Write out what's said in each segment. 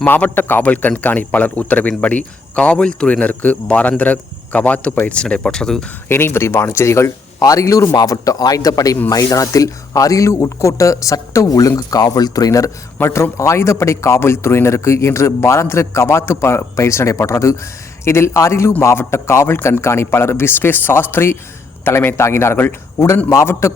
மாவட்ட காவல் கண்காணிப்பாளர் உத்தரவின்படி காவல்துறையினருக்கு வாராந்திர கவாத்து பயிற்சி நடைபெற்றது. இனி விரிவான செய்திகள். அரியலூர் மாவட்ட ஆயுதப்படை மைதானத்தில் அரியலூர் உட்கோட்ட சட்ட ஒழுங்கு காவல்துறையினர் மற்றும் ஆயுதப்படை காவல்துறையினருக்கு இன்று பாரந்திர கவாத்து ப- பயிற்சி நடைபெற்றது. இதில் அரியலூர் மாவட்ட காவல் கண்காணிப்பாளர் விஸ்வேஷ் சாஸ்திரி தலைமை தாங்கினார்கள். உடன் மாவட்ட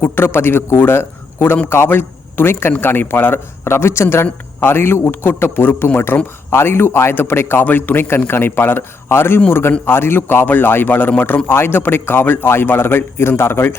குற்றப்பதிவு கூட கூடம் காவல் துணை கண்காணிப்பாளர் ரவிச்சந்திரன் அரியலு உட்கோட்ட பொறுப்பு மற்றும் அரியலு ஆயுதப்படை காவல் துணை கண்காணிப்பாளர் அருள்முருகன் அரியலு காவல் ஆய்வாளர் மற்றும் ஆயுதப்படை காவல் ஆய்வாளர்கள் இருந்தார்கள்.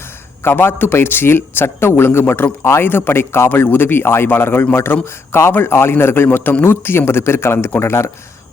கவாத்து பயிற்சியில் சட்ட ஒழுங்கு மற்றும் ஆயுதப்படை காவல் உதவி ஆய்வாளர்கள் மற்றும் காவல் ஆளுநர்கள் மொத்தம் நூற்றி எண்பது பேர் கலந்து கொண்டனர்.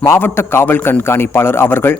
மாவட்ட காவல் கண்காணிப்பாளர் அவர்கள்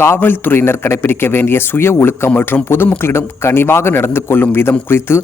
காவல்துறையினர் கடைபிடிக்க வேண்டிய சுய ஒழுக்கம் மற்றும் பொதுமக்களிடம் கனிவாக நடந்து கொள்ளும் விதம் குறித்து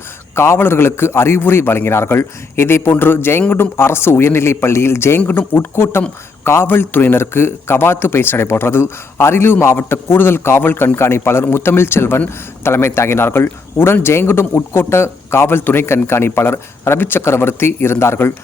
காவலர்களுக்கு அறிவுரை வழங்கினார்கள். இதேபோன்று ஜெயங்குடும் அரசு உயர்நிலைப் பள்ளியில் ஜெயங்குடும் உட்கோட்டம் காவல்துறையினருக்கு கபாத்து பயிற்சி நடைபெற்றது. அரியலூர் மாவட்ட கூடுதல் காவல் கண்காணிப்பாளர் முத்தமிழ் செல்வன் தலைமை தாங்கினார்கள். உடன் ஜெயங்குடும் உட்கோட்ட காவல்துறை கண்காணிப்பாளர் ரவி சக்கரவர்த்தி இருந்தார்கள்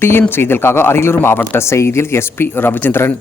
டிஎன் செய்திகளுக்காக அரியலூர் மாவட்ட செய்தியில் எஸ்பி ரவிச்சந்திரன்.